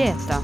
Geta,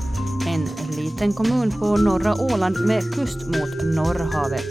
en liten kommun på norra Åland med kust mot Norrhavet.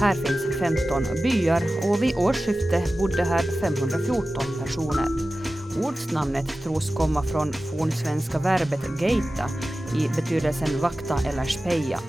Här finns 15 byar och vid årsskiftet bodde här 514 personer. Ortsnamnet tros komma från fornsvenska verbet geita i betydelsen vakta eller speja.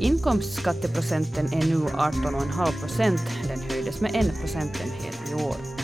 Inkomstskatteprocenten är nu 18,5 procent. Den höjdes med en procentenhet i år.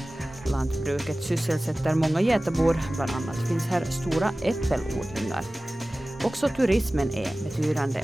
Lantbruket sysselsätter många getabor, bland annat finns här stora äppelodlingar. Också turismen är betydande.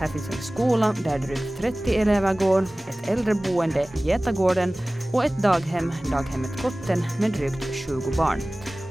Här finns en skola där drygt 30 elever går, ett äldreboende, Getagården och ett daghem, daghemmet Kotten, med drygt 20 barn.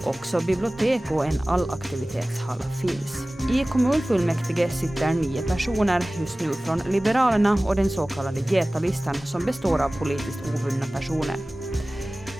Också bibliotek och en allaktivitetshall finns. I kommunfullmäktige sitter nio personer just nu från Liberalerna och den så kallade Getalistan som består av politiskt ovunna personer.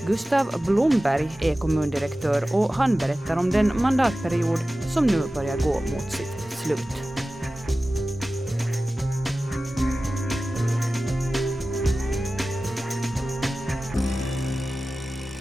Gustav Blomberg är kommundirektör och han berättar om den mandatperiod som nu börjar gå mot sitt slut.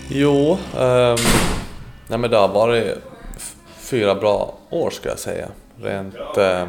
Jo, um, nej men det har varit fyra bra år ska jag säga. Rent uh,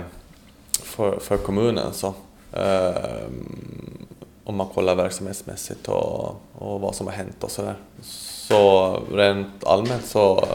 för, för kommunen så. Um, om man kollar verksamhetsmässigt och, och vad som har hänt och sådär. Så rent allmänt så,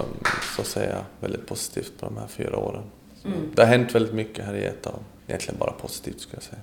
så ser jag väldigt positivt på de här fyra åren. Mm. Det har hänt väldigt mycket här i Geta, egentligen bara positivt skulle jag säga.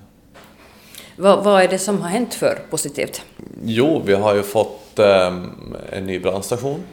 Vad, vad, är det som har hänt för positivt? Jo, vi har ju fått um, en ny brandstation,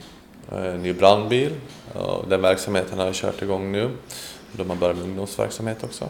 en ny brandbil. Och den verksamheten har ju kört igång nu. De har börjat med ungdomsverksamhet också.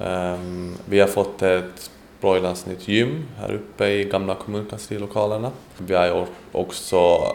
Um, vi har fått ett Broilans nytt gym här uppe i gamla kommunkanslilokalerna. Vi har också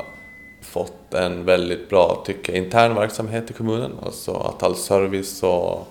fått en väldigt bra, tycker intern verksamhet i kommunen. Alltså att all service och,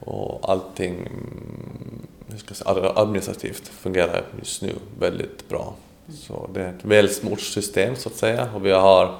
och allting mm, hur ska jag säga, administrativt fungerar just nu väldigt bra. Så det är ett välsmort system så att säga och vi har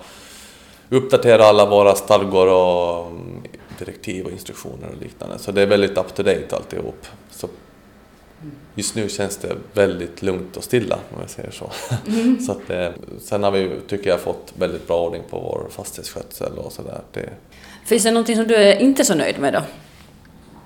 uppdaterat alla våra stadgor och mm, direktiv och instruktioner och liknande. Så det är väldigt up to date alltihop. Så just nu känns det väldigt lugnt och stilla om jag säger så. Mm. så att det, sen har vi, tycker jag, fått väldigt bra ordning på vår fastighetsskötsel och sådär. Det... Finns det någonting som du är inte så nöjd med då?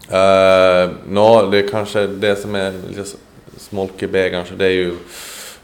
Uh, no, det är kanske det som är lite smolk i bägaren, det är ju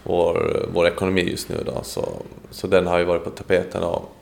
vår, vår ekonomi just nu då, så, så den har ju varit på tapeten. Och,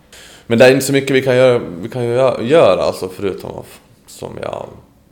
men det är inte så mycket vi kan göra, vi kan göra alltså förutom som jag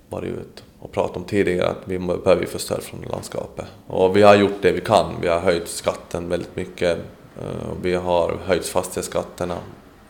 varit ute och pratat om tidigare att vi behöver få stöd från landskapet. Och vi har gjort det vi kan. Vi har höjt skatten väldigt mycket. Eh, vi har höjt fastighetsskatterna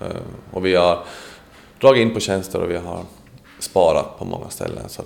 eh, och vi har dragit in på tjänster och vi har sparat på många ställen. Så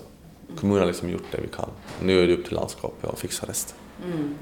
kommunen har liksom gjort det vi kan. Nu är det upp till landskapet att fixa resten. Mm.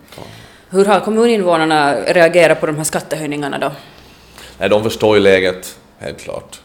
Hur har kommuninvånarna reagerat på de här skattehöjningarna då? Nej, de förstår ju läget, helt klart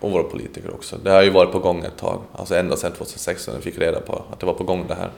och våra politiker också. Det har ju varit på gång ett tag, alltså ända sedan 2016 när vi fick reda på att det var på gång det här.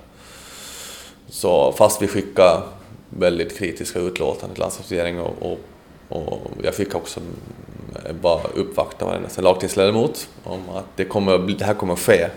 Så fast vi skickade väldigt kritiska utlåtanden till landskapsregeringen och, och, och, jag fick också bara uppvakta varje lagtingsledamot om att det, kommer, det här kommer ske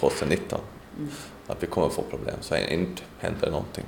2019. Mm. Att vi kommer få problem, så inte händer någonting.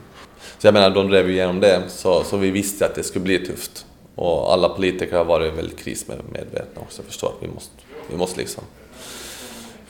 Så jag menar, de drev igenom det, så, så vi visste att det skulle bli tufft. Och alla politiker har varit väldigt krismedvetna också, förstår att vi måste, vi måste liksom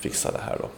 fixa det här då.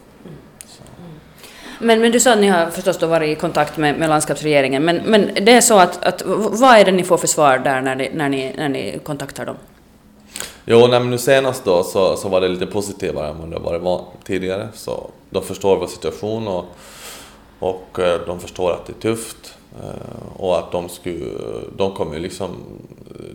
Men, men du sa att ni har förstås då varit i kontakt med, med landskapsregeringen, men, men det är så att, att vad är det ni får för svar där när ni, när ni, när ni kontaktar dem? Jo, nej, nu senast då så, så var det lite positivare än vad det varit tidigare. Så de förstår vår situation och, och eh, de förstår att det är tufft. Eh, och att de, skulle, de kommer liksom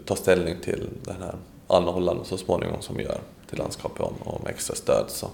ta ställning till den här anhållan så småningom som gör till landskapet om, om extra stöd. Så.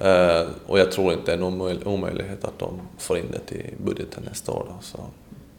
Eh, och jag tror inte det är någon omöjlighet att de får in det till budgeten nästa år. Då. Så,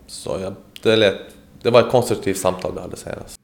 så ja, det, lät, det var ett konstruktivt samtal vi hade senast.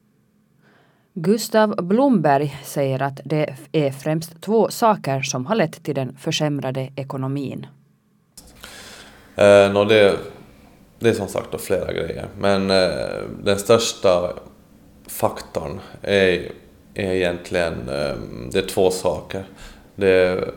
Gustav Blomberg säger att det är främst två saker som har lett till den försämrade ekonomin. Eh, no, det, det är som sagt då flera grejer, men eh, den största faktorn är, är egentligen eh, det är två saker. Det är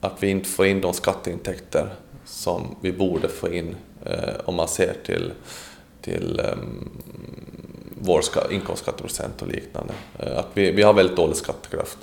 att vi inte får in de skatteintäkter som vi borde få in eh, om man ser till, till eh, vår inkomstskatteprocent och liknande. Eh, att vi, vi har väldigt dålig skattekraft.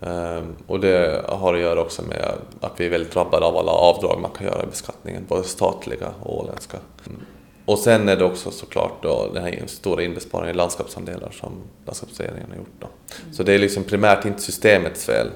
Ehm, och det har att göra också med att vi är väldigt drabbade av alla avdrag man kan göra i beskattningen, både statliga och åländska. Och sen är det också såklart då den här stora inbesparingen i landskapsandelar som landskapsregeringen har gjort. Då. Så det är liksom primärt inte systemets fel,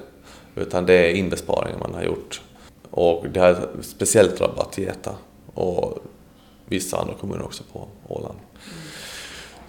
utan det är inbesparingen man har gjort. Och det har speciellt drabbat Geta och vissa andra kommuner också på Åland.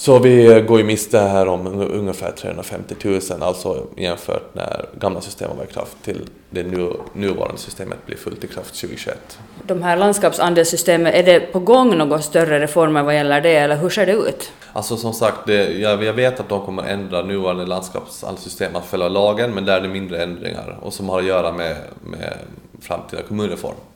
Så vi går ju miste här om ungefär 350 000, alltså jämfört när gamla systemet var i kraft till det nu, nuvarande systemet blir fullt i kraft 2021. De här landskapsandelssystemen, är det på gång några större reformer vad gäller det eller hur ser det ut? Alltså som sagt, det, jag, jag vet att de kommer ändra nuvarande landskapsandelssystem att följa lagen, men där är det mindre ändringar och som har att göra med, med framtida kommunreform.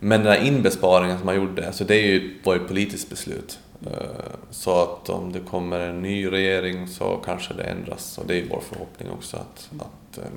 Men den här inbesparingen som man gjorde, alltså det är ju, var ju ett politiskt beslut. Eh, så att om det kommer en ny regering så kanske det ändras och det är vår förhoppning också att, att, eh,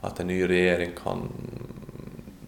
att en ny regering kan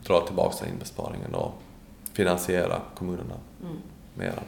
dra tillbaka den besparingen och finansiera kommunerna mm. mera.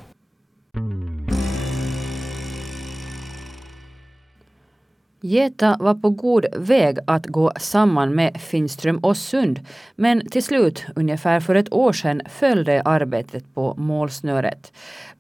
Geta var på god väg att gå samman med Finström och Sund men till slut, ungefär för ett år sedan, följde arbetet på målsnöret.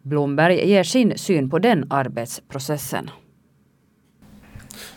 Blomberg ger sin syn på den arbetsprocessen.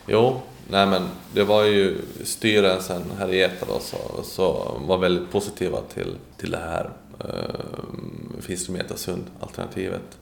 Jo, nej men det var ju styrelsen här i Geta då, så, så var väldigt positiva till, till det här eh, Finström Sund alternativet.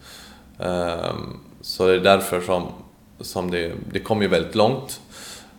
Eh, så det är därför som som det, det kom ju väldigt långt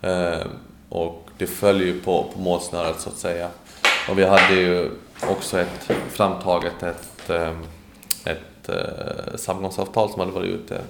eh, och det följer ju på, på målsnöret så att säga. Och vi hade ju också ett framtaget ett, eh, ett eh, samgångsavtal som hade varit ute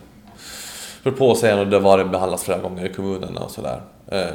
för ett och det var behandlats flera gånger i kommunerna och sådär. Eh,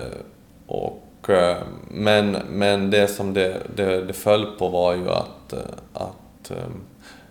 och, eh, men, men det som det, det, det föll på var ju att, eh, att eh,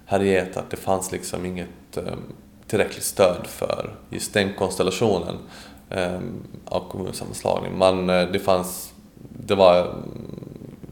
här i att det fanns liksom inget eh, tillräckligt stöd för just den konstellationen eh, av kommunsammanslagning. Man, eh, det fanns, det var,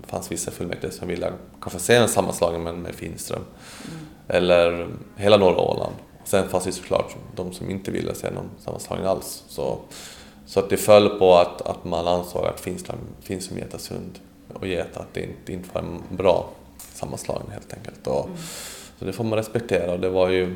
fanns vissa fullmäktige som ville kanske se en sammanslagning med, med Finström mm. eller hela norra Åland. Sen fanns det såklart de som inte ville se någon sammanslagning alls. Så, så att det föll på att, att man ansåg att Finström, Finström Getasund och Geta, att det inte, inte var en bra sammanslagning helt enkelt. Och, mm. Så det får man respektera och det var ju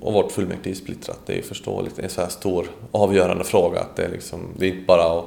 och vårt fullmäktige är splittrat, det är förståeligt. Det är en så här stor avgörande fråga att det är, liksom, det är inte bara att,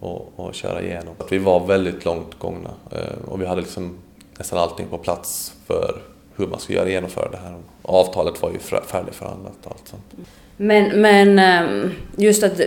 att, att köra igenom. Att vi var väldigt långt gångna eh, och vi hade liksom nästan allting på plats för hur man skulle göra genomföra det här. Avtalet var ju färdigförhandlat och allt sånt. Men, men ehm, just att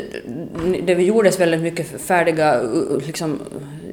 det gjordes väldigt mycket färdiga, liksom,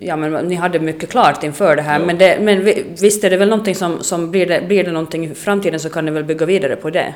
ja men ni hade mycket klart inför det här, ja. men, det, men visst är det väl någonting som, som blir, det, blir det någonting i framtiden så kan ni väl bygga vidare på det?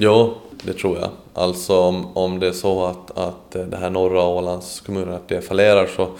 Jo, det tror jag. Alltså om, om det är så att, att eh, det här norra Ålands kommuner att det fallerar så,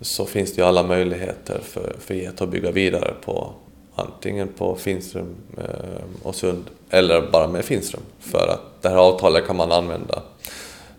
så finns det ju alla möjligheter för, för Get att bygga vidare på antingen på Finström eh, och Sund eller bara med Finström. För att det här avtalet kan man använda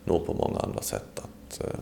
nog på många andra sätt. Att, eh,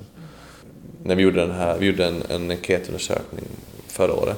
när vi gjorde, den här, vi gjorde en, en enkätundersökning förra året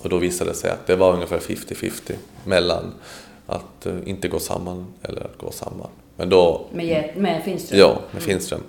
och då visade det sig att det var ungefär 50-50 mellan att uh, inte gå samman eller att gå samman. Men då, med, med Finström? Ja, med Finström.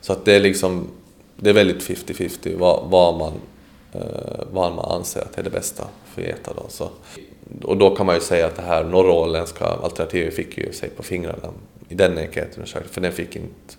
Så att det är liksom, det är väldigt 50-50 vad, vad, man, uh, vad man anser att är det bästa för ETA. Då. Så, och då kan man ju säga att det här norråländska alternativet fick ju sig på fingrarna i den enkätundersökningen, för den fick inte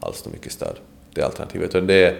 alls så mycket stöd, det alternativet. det,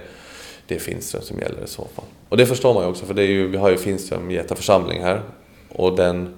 det är Finström som gäller i så fall. Och det förstår man ju också, för det är ju, vi har ju Finström Geta församling här och den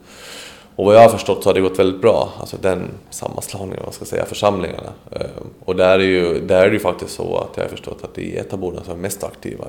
och vad jag har förstått så har det gått väldigt bra, alltså den sammanslagningen, vad ska jag säga, församlingarna. Eh, och där är, ju, där är det ju faktiskt så att jag har förstått att det är Etaborna som är mest aktiva.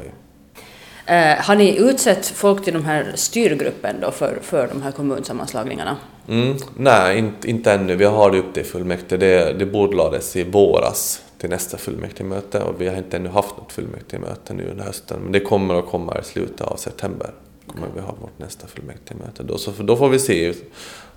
Eh, har ni utsett folk till de här styrgruppen då för, för de här kommunsammanslagningarna? Mm, nej, inte, inte ännu. Vi har det upp till fullmäktige. Det, det bordlades i våras till nästa fullmäktigemöte och vi har inte ännu haft något fullmäktigemöte nu under hösten. Men det kommer att komma i slutet av september kommer vi ha vårt nästa fullmäktigemöte då. Så då får vi se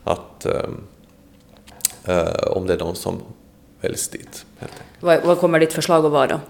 att, äh, om det är någon som väljs dit. Vad, vad kommer ditt förslag att vara då?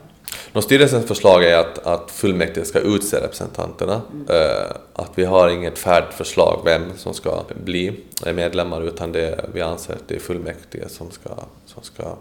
Nå, styrelsens förslag är att, att fullmäktige ska utse representanterna. Mm. Äh, att vi har inget färdigt förslag vem som ska bli medlemmar utan det, vi anser att det är fullmäktige som ska, som ska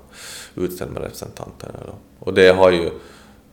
utse de representanterna. Då. Och det har ju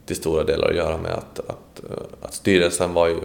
till stora delar att göra med att, att, att styrelsen var ju,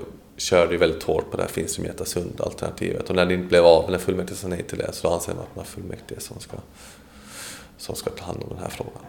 körde ju väldigt hårt på det här Finström Getasund alternativet och när det inte blev av, när fullmäktige sa nej till det så anser man att man fullmäktige som ska, som ska ta hand om den här frågan.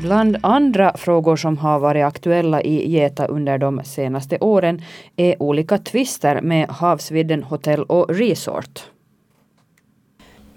Bland andra frågor som har varit aktuella i Geta under de senaste åren är olika tvister med Havsvidden Hotel och Resort.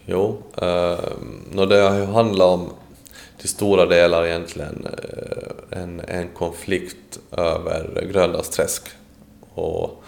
Jo, eh, det har ju handlat om till stora delar egentligen eh, en, en konflikt över Gröndalsträsk. Och,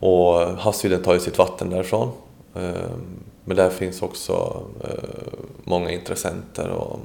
och havsvidden tar ju sitt vatten därifrån. Ehm, men där finns också eh, många intressenter och,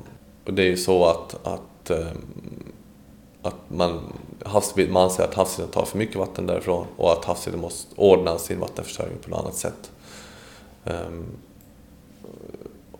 och det är ju så att, att, eh, att man, havsvidden, man anser att havsvidden tar för mycket vatten därifrån och att havsvidden måste ordna sin vattenförsörjning på något annat sätt. Ehm,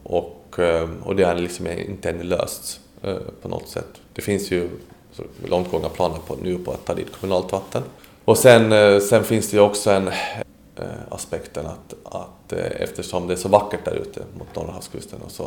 och och, eh, och det är liksom inte ännu löst uh, på något sätt. Det finns ju långtgångna planer på, nu på att ta dit kommunalt vatten. Och sen, uh, sen finns det ju också en uh, aspekten att, att eftersom det är så vackert där ute mot norra havskusten och så,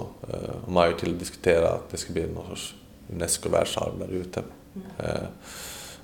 och man har ju till att diskutera att det ska bli någon sorts Unesco-världsarv där ute. Mm.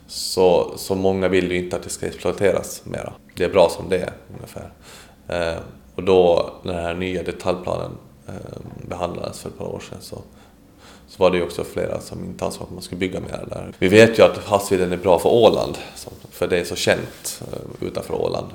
Så, så många vill ju inte att det ska exploateras mera. Det är bra som det är ungefär. Och då den här nya detaljplanen eh, behandlades för ett par år sedan så, så var det ju också flera som inte ansåg att man skulle bygga mer där. Vi vet ju att havsvidden är bra för Åland, för det är så känt eh, utanför Åland.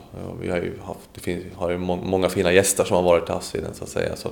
Vi har ju haft, det finns, har ju många fina gäster som har varit i havsvidden så att säga. Så,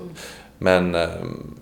men eh,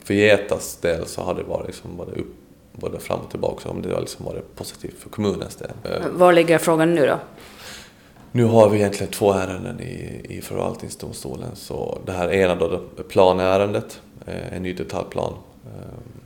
för Getas del så har det varit liksom både upp både fram och tillbaka om det har liksom varit positivt för kommunens del. Var ligger frågan nu då? Nu har vi egentligen två ärenden i, i förvaltningsdomstolen. Så det här ena då, planärendet, eh, en ny detaljplan eh,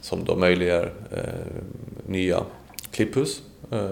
som då möjliggör eh, nya klipphus.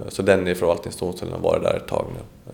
Så den i förvaltningsdomstolen har varit där ett tag nu.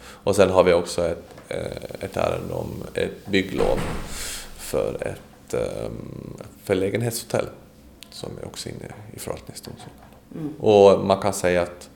Och sen har vi också ett, ett ärende om ett bygglov för ett förlägenhetshotell som är också inne i förvaltningsdomstolen. Mm. Och man kan säga att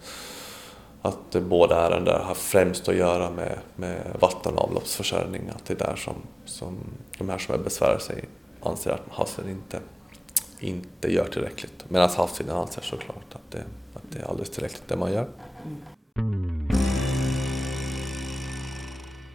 att båda ärenden har främst att göra med, med vatten och avloppsförsörjning. Att det är där som, som de här som besvärar sig anser att havsveden inte, inte gör tillräckligt. Medan havsveden anser såklart att det, att det är alldeles tillräckligt det man gör.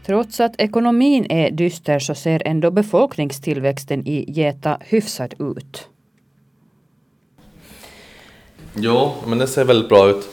Trots att ekonomin är dyster så ser ändå befolkningstillväxten i Geta hyfsad ut. Jo, men det ser väldigt bra ut.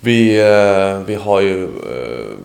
Vi, eh, vi har ju eh,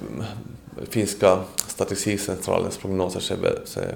finska statistikcentralens prognoser ser, ser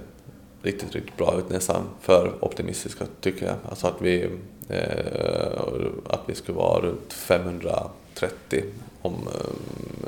riktigt, riktigt bra ut, nästan för optimistiska tycker jag. Alltså att vi, eh, att vi skulle vara runt 530 om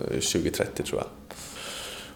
2030 tror jag.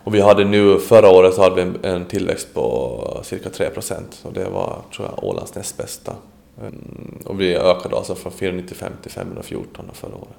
Och vi hade nu, förra året så hade vi en, en tillväxt på cirka 3 procent och det var, tror jag, Ålands näst bästa. Mm, och vi ökade alltså från 495 till 514 förra året.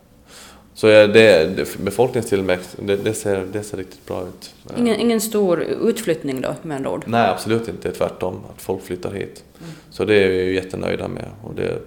Så det, befolkningstillväxt, det, det, ser, det ser riktigt bra ut. Ingen, ingen stor utflyttning då med andra ord? Nej, absolut inte. Tvärtom, att folk flyttar hit. Mm. Så det är vi ju jättenöjda med. Och det,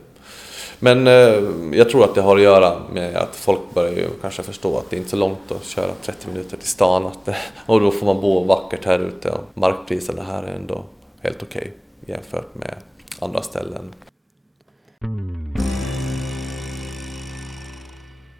men eh, jag tror att det har att göra med att folk börjar ju kanske förstå att det är inte är så långt att köra 30 minuter till stan. Att, och då får man bo vackert här ute och markpriserna här är ändå helt okej okay jämfört med andra ställen.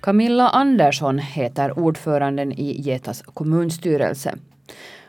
Camilla Andersson heter ordföranden i Getas kommunstyrelse.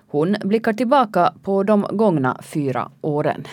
Hon blickar tillbaka på de gångna fyra åren.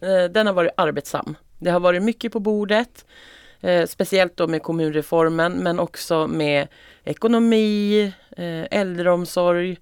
Eh, den har varit arbetsam. Det har varit mycket på bordet. Eh, speciellt då med kommunreformen men också med ekonomi, eh, äldreomsorg.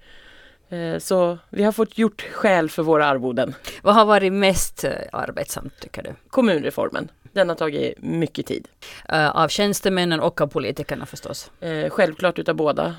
Så vi har fått gjort skäl för våra arvoden. Vad har varit mest arbetsamt tycker du? Kommunreformen. Den har tagit mycket tid. Uh, av tjänstemännen och av politikerna förstås? Självklart utav båda.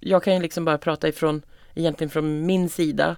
Jag kan ju liksom bara prata ifrån, egentligen från min sida.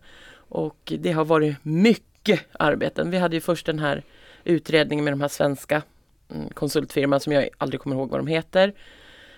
Och det har varit mycket arbeten. Vi hade ju först den här utredningen med de här svenska mm, konsultfirman som jag aldrig kommer ihåg vad de heter.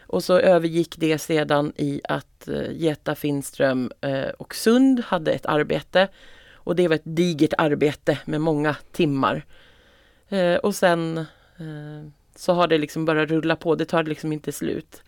Och så övergick det sedan i att eh, Geta Finström eh, och Sund hade ett arbete. Och det var ett digert arbete med många timmar. Eh, och sen så har det liksom bara rulla på, det tar liksom inte slut.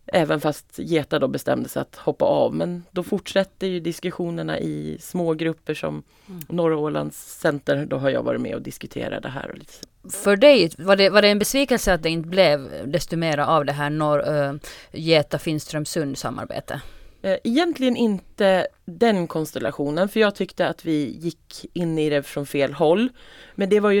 Även fast Geta då bestämde sig att hoppa av. Men då fortsätter ju diskussionerna i små grupper som mm. Norra Ålands center. Då har jag varit med och diskuterat det här. Och lite. För dig, var det, var det en besvikelse att det inte blev desto mer av det här Norr, äh, Geta Finströmsund samarbete? Eh, egentligen inte den konstellationen för jag tyckte att vi gick in i det från fel håll. Men det var ju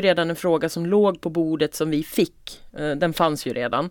redan en fråga som låg på bordet som vi fick. Eh, den fanns ju redan.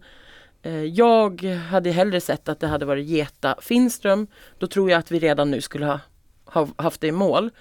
Eh, jag hade hellre sett att det hade varit Geta Finström. Då tror jag att vi redan nu skulle ha, ha haft det i mål.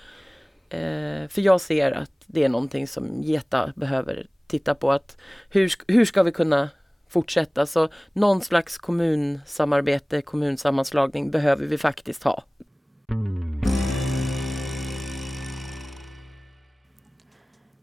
Eh, för jag ser att det är någonting som Geta behöver titta på. Att hur, hur ska vi kunna fortsätta. Så någon slags kommunsamarbete, kommunsammanslagning behöver vi faktiskt ha.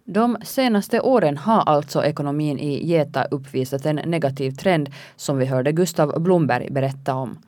De senaste åren har alltså ekonomin i Geta uppvisat en negativ trend som vi hörde Gustav Blomberg berätta om.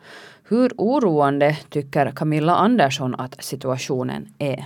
Hur oroande tycker Camilla Andersson att situationen är?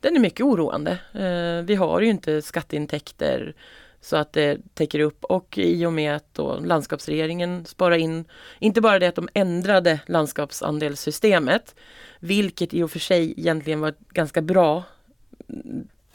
Den är mycket oroande. Eh, vi har ju inte skatteintäkter så att det täcker upp och i och med att då landskapsregeringen sparar in, inte bara det att de ändrade landskapsandelssystemet, vilket i och för sig egentligen var ganska bra.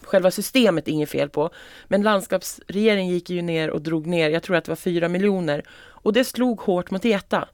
Själva systemet är inget fel på. Men landskapsregeringen gick ju ner och drog ner, jag tror att det var 4 miljoner. Och det slog hårt mot ETA.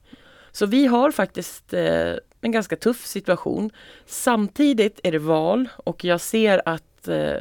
Så vi har faktiskt eh, en ganska tuff situation. Samtidigt är det val och jag ser att eh,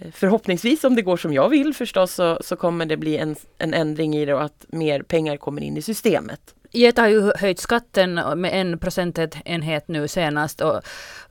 Eh, förhoppningsvis om det går som jag vill förstås så, så kommer det bli en, en ändring i det och att mer pengar kommer in i systemet. Geta har ju höjt skatten med en procentenhet nu senast, och,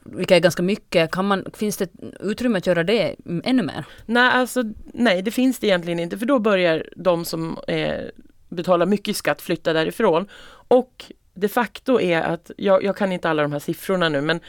vilket är ganska mycket. Kan man, finns det utrymme att göra det ännu mer? Nej, alltså, nej, det finns det egentligen inte för då börjar de som eh, betalar mycket skatt flytta därifrån. Och de facto är att, jag, jag kan inte alla de här siffrorna nu men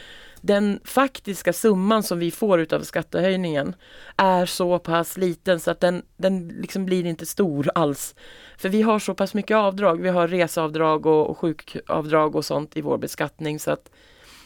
den faktiska summan som vi får utav skattehöjningen är så pass liten så att den, den liksom blir inte stor alls. För vi har så pass mycket avdrag. Vi har reseavdrag och, och sjukavdrag och sånt i vår beskattning så att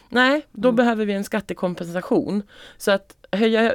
nej, då mm. behöver vi en skattekompensation. Så att höja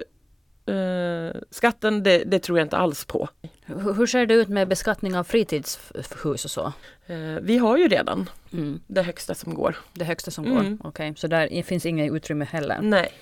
Uh, skatten, det, det, tror jag inte alls på. Hur, hur ser det ut med beskattning av fritidshus och så? Uh, vi har ju redan mm. det högsta som går. Det högsta som mm. går, okej. Okay. Så där finns inget utrymme heller? Nej.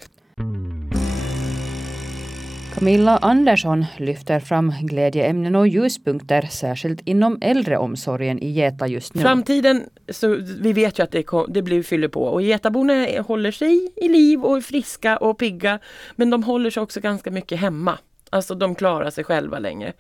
Camilla Andersson lyfter fram glädjeämnen och ljuspunkter särskilt inom äldreomsorgen i Geta just nu. Framtiden, så vi vet ju att det, det blir fyller på och Getaborna håller sig i liv och är friska och pigga. Men de håller sig också ganska mycket hemma. Alltså de klarar sig själva längre.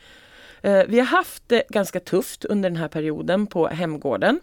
Eh, vi har haft det ganska tufft under den här perioden på hemgården.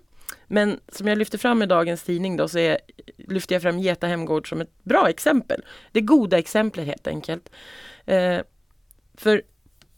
Men som jag lyfter fram i dagens tidning då så är, lyfter jag fram Geta hemgård som ett bra exempel. Det goda exemplet helt enkelt. Eh, för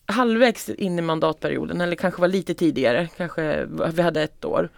halvvägs in i mandatperioden, eller kanske var lite tidigare, kanske vi hade ett år,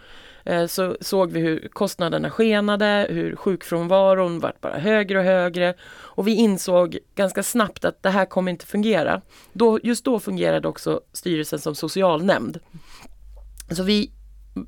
eh, så såg vi hur kostnaderna skenade, hur sjukfrånvaron vart bara högre och högre. Och vi insåg ganska snabbt att det här kommer inte fungera. Då, just då fungerade också styrelsen som socialnämnd. Så vi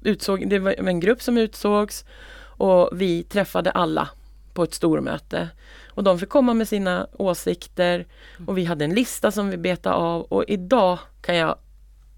utsåg, det var en grupp som utsågs och vi träffade alla på ett stormöte. Och de fick komma med sina åsikter och vi hade en lista som vi betade av och idag kan jag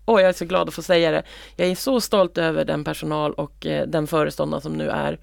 och jag är så glad att få säga det. Jag är så stolt över den personal och eh, den föreståndare som nu är.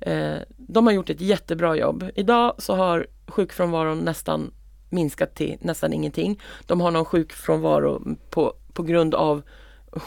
Eh, de har gjort ett jättebra jobb. Idag så har sjukfrånvaron nästan minskat till nästan ingenting. De har någon sjukfrånvaro på, på grund av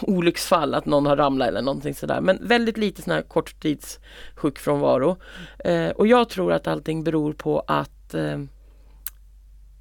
olycksfall, att någon har ramlat eller någonting sådär. Men väldigt lite sån här korttidssjukfrånvaro. Eh, och jag tror att allting beror på att eh,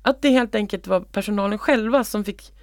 att det helt enkelt var personalen själva som fick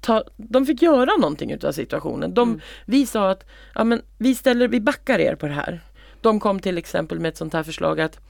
ta, de fick göra någonting utav situationen. De, mm. Vi sa att ja, men vi, ställer, vi backar er på det här. De kom till exempel med ett sånt här förslag att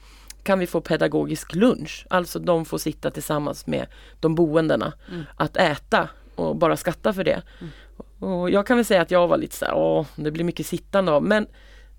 kan vi få pedagogisk lunch? Alltså de får sitta tillsammans med de boendena mm. att äta och bara skatta för det. Mm. Och jag kan väl säga att jag var lite så här, åh, det blir mycket sittande av. Men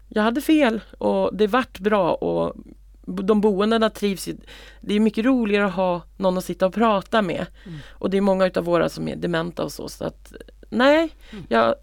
jag hade fel och det vart bra och de boendena trivs ju. Det är mycket roligare att ha någon att sitta och prata med. Mm. Och det är många utav våra som är dementa och så. så att nej, mm. jag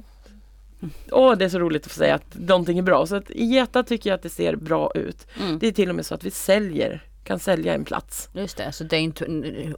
Åh, det är så roligt att få säga att någonting är bra. Så att i Geta tycker jag att det ser bra ut. Mm. Det är till och med så att vi säljer kan sälja en plats. Just det, så det är inte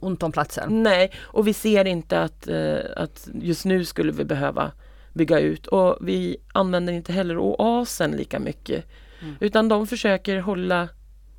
ont om platser? Nej, och vi ser inte att, eh, att just nu skulle vi behöva bygga ut och vi använder inte heller oasen lika mycket. Mm. Utan de försöker hålla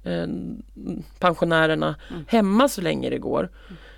eh, pensionärerna Mm. hemma så länge det går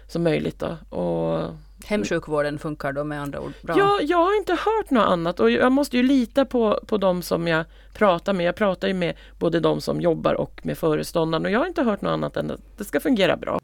som möjligt. Då. Och Hemsjukvården funkar då med andra ord bra? Ja, jag har inte hört något annat och jag måste ju lita på, på de som jag pratar med. Jag pratar ju med både de som jobbar och med föreståndaren och jag har inte hört något annat än att det ska fungera bra.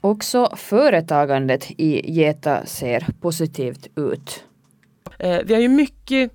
Också företagandet i Geta ser positivt ut. Eh, vi har ju mycket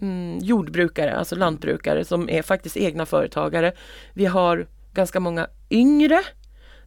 mm, jordbrukare, alltså lantbrukare som är faktiskt egna företagare. Vi har ganska många yngre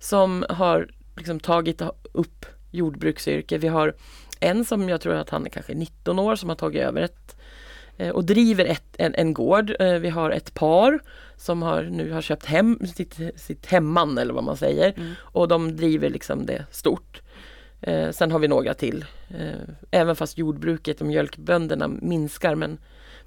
som har liksom tagit upp jordbruksyrke. Vi har en som jag tror att han är kanske 19 år som har tagit över ett eh, och driver ett, en, en gård. Eh, Vi har ett par som har, nu har köpt hem sitt, sitt hemman eller vad man säger Mm. och de driver liksom det stort. Eh, sen har vi några till. Eh, även fast jordbruket och mjölkbönderna minskar men,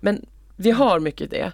men vi har mycket det.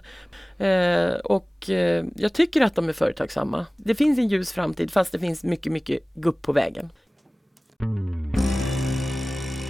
Eh, och eh, jag tycker att de är företagsamma. Det finns en ljus framtid fast det finns mycket, mycket gupp på vägen.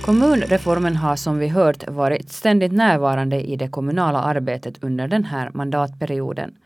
Kommunreformen har som vi hört varit ständigt närvarande i det kommunala arbetet under den här mandatperioden.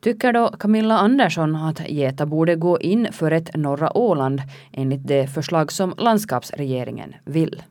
Tycker då Camilla Andersson att Geta borde gå in för ett norra Åland enligt det förslag som landskapsregeringen vill?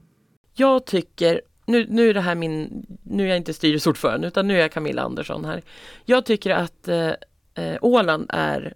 Jag tycker, nu, nu är det här min, nu är jag inte styrelseordförande utan nu är jag Camilla Andersson här. Jag tycker att eh, eh Åland är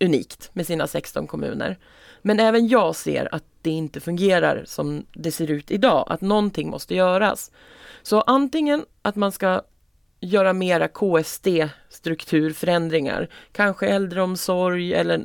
unikt med sina 16 kommuner. Men även jag ser att det inte fungerar som det ser ut idag, att någonting måste göras. Så antingen att man ska göra mera KSD-strukturförändringar, kanske äldreomsorg eller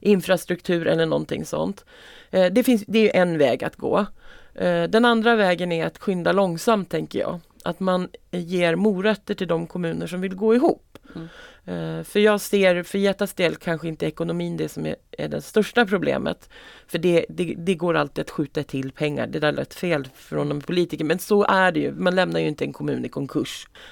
infrastruktur eller någonting sånt. Eh, det, finns, det är en väg att gå. Eh, Den andra vägen är att skynda långsamt, tänker jag. Att man ger morötter till de kommuner som vill gå ihop. Mm. Eh, För jag ser, för Getas del kanske inte ekonomin det som är, är det största problemet. För det, det, det går alltid att skjuta till pengar. Det där lät fel från en politiker, men så är det ju. Man lämnar ju inte en kommun i konkurs.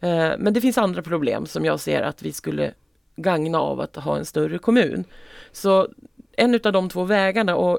Eh, Men det finns andra problem som jag ser att vi skulle gagna av att ha en större kommun. Så en utav de två vägarna och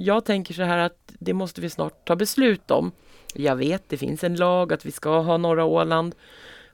jag tänker så här att det måste vi snart ta beslut om. Jag vet, det finns en lag att vi ska ha norra Åland.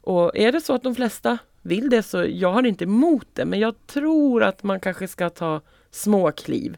Och är det så att de flesta vill det så jag har inte emot det, men jag tror att man kanske ska ta små kliv.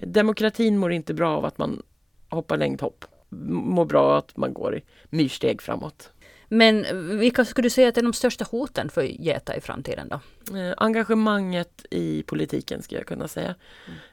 Demokratin mår inte bra av att man hoppar längdhopp. Mår bra av att man går i myrsteg framåt. Men vilka skulle du säga att är de största hoten för Geta i framtiden då? Eh, engagemanget i politiken skulle jag kunna säga.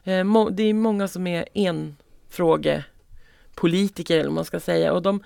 Eh, må, det är många som är enfrågepolitiker eller vad man ska säga och de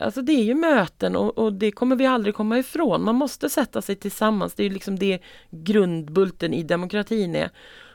Alltså det är ju möten och, och det kommer vi aldrig komma ifrån. Man måste sätta sig tillsammans. Det är ju liksom det grundbulten i demokratin är.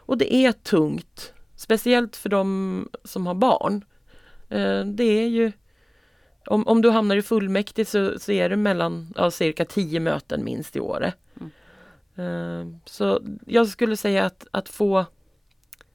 Och det är tungt. Speciellt för de som har barn. Eh, det är ju om, om du hamnar i fullmäktige så, så är det mellan ja, cirka tio möten minst i året. Eh, Så jag skulle säga att, att få,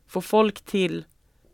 få folk till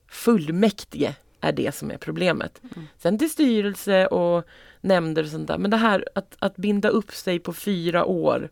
fullmäktige är det som är problemet. Sen till styrelse och nämnder och sånt där. Men det här att, att binda upp sig på fyra år,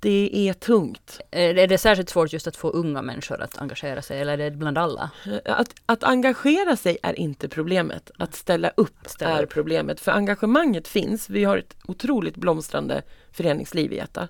det är tungt. Är är det särskilt svårt just att få unga människor att engagera sig eller är det bland alla? Eh, Att, att engagera sig är inte problemet. Att ställa upp Ställa är upp. problemet. För engagemanget finns. Vi har ett otroligt blomstrande föreningsliv i Geta.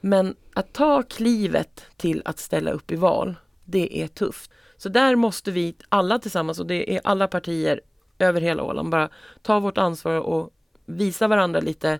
Men att ta klivet till att ställa upp i val, det är tufft. Så där måste vi alla tillsammans, och det är alla partier över hela Åland, bara ta vårt ansvar och visa varandra lite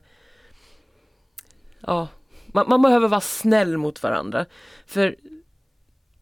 Ja, man, man behöver vara snäll mot varandra. För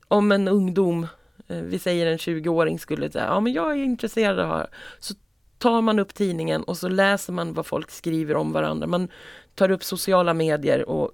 om en ungdom, eh, vi säger en 20-åring skulle säga, ja men jag är intresserad av det här. Så tar man upp tidningen och så läser man vad folk skriver om varandra. Man tar upp sociala medier och,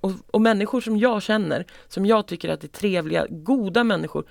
och, och människor som jag känner, som jag tycker att är trevliga, goda människor,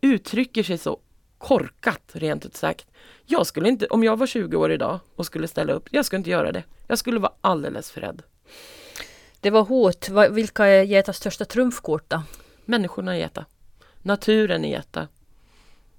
uttrycker sig så korkat rent ut sagt. Jag skulle inte, om jag var 20 år idag och skulle ställa upp, jag skulle inte göra det. Jag skulle vara alldeles för rädd. Det var hot. Vilka är Getas största trumfkort då? Människorna i Geta. Naturen i Geta.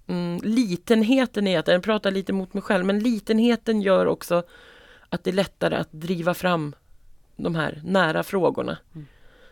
Mm, litenheten i Geta, jag pratar lite mot mig själv, men litenheten gör också att det är lättare att driva fram de här nära frågorna.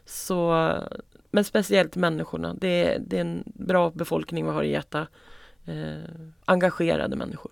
Så men speciellt människorna. Det är, det är en bra befolkning vi har i Geta. Eh, engagerade människor.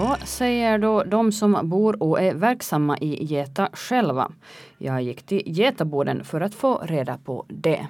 Vad säger då de som bor och är verksamma i Geta själva? Jag gick till Getaboden för att få reda på det.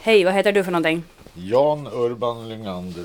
Hej, vad heter du för någonting? Jan Urban Lyngander,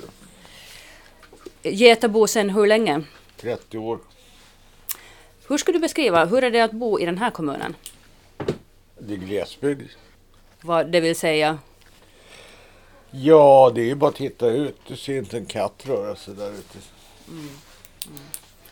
Getabo sen hur länge? 30 år. Hur skulle du beskriva, hur är det att bo i den här kommunen? Det är glesbygd. Vad det vill säga, Ja, det är ju bara att titta ut. Du ser inte en katt röra sig där ute.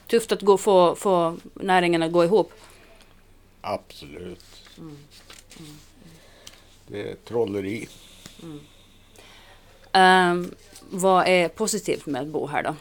Tufft att gå, få, få näringen att gå ihop. Absolut. Det är trolleri. Ehm, vad är positivt med att bo här då?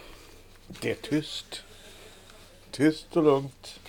Det är tyst. Tyst och lugnt.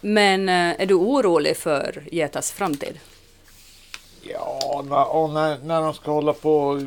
Men eh, är du orolig för Getas framtid? Ja, när, och när, när de ska hålla på och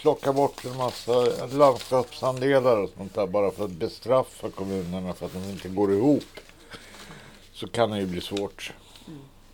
plocka bort en massa landskapsandelar och sånt där bara för att bestraffa kommunerna för att de inte går ihop. Så kan det ju bli svårt.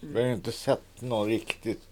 Vi har ju inte sett något riktigt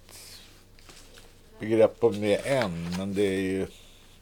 begrepp om det än, men det är ju,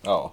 ja.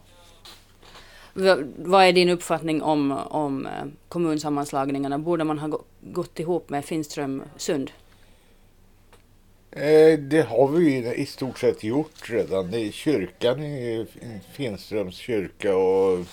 Vad är din uppfattning om, om eh, kommunsammanslagningarna? Borde man ha gå- gått ihop med Finström Sund? Eh, Det har vi i stort sett gjort redan. Det är kyrkan i Finströms kyrka och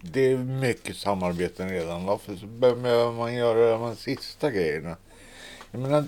det är mycket samarbeten redan. Varför så behöver man göra de här sista grejerna? Jag menar,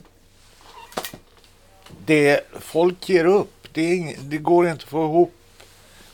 det folk ger upp. Det, är ing, det går inte att få ihop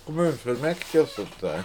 kommunfullmäktige och sånt där. Eh,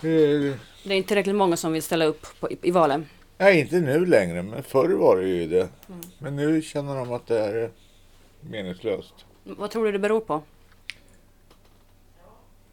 Det är inte tillräckligt många som vill ställa upp på, i, i valen. Nej, inte nu längre, men förr var det ju det. Men nu känner de att det är meningslöst. Vad tror du det beror på?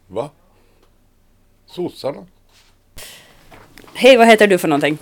Va? Sossarna? Hej, vad heter du för någonting?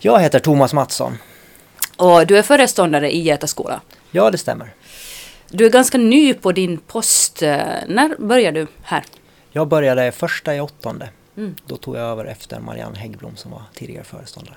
Jag heter Thomas Mattsson. Och du är föreståndare i Geta skola. Ja, det stämmer. Du är ganska ny på din post. Eh, När började du här? Jag började första i åttonde. Mm. Då tog jag över efter Marianne Häggblom som var tidigare föreståndare.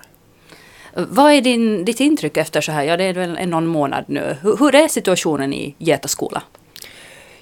Vad är din, ditt intryck efter så här? Ja, det är väl någon månad nu. Hur, hur är situationen i Geta skola?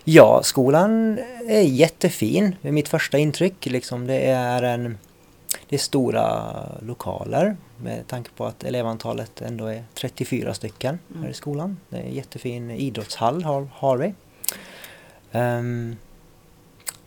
Ja, skolan är jättefin. Det är mitt första intryck. Liksom det, är en, det är stora lokaler med tanke på att elevantalet ändå är 34 stycken här i skolan. Det är en jättefin idrottshall har, har vi. Um,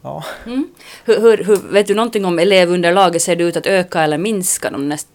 ja, Mm. Hur, hur, hur, vet du någonting om elevunderlaget? Ser det ut att öka eller minska de näst,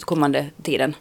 kommande tiden?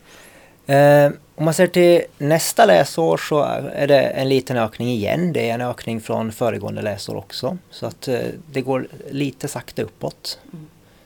Eh, om man ser till nästa läsår så är det en liten ökning igen. Det är en ökning från föregående läsår också. Så att eh, det går lite sakta uppåt.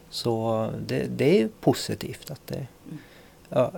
Så det, det är positivt att det,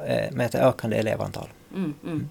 eh, med ett ökande elevantal. Mm, mm.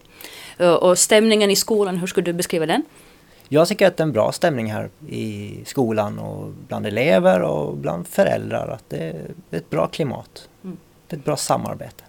Och- Och stämningen i skolan, hur skulle du beskriva den? Jag tycker att det är en bra stämning här i skolan och bland elever och bland föräldrar. Att det är ett bra klimat. Mm. Det är ett bra samarbete.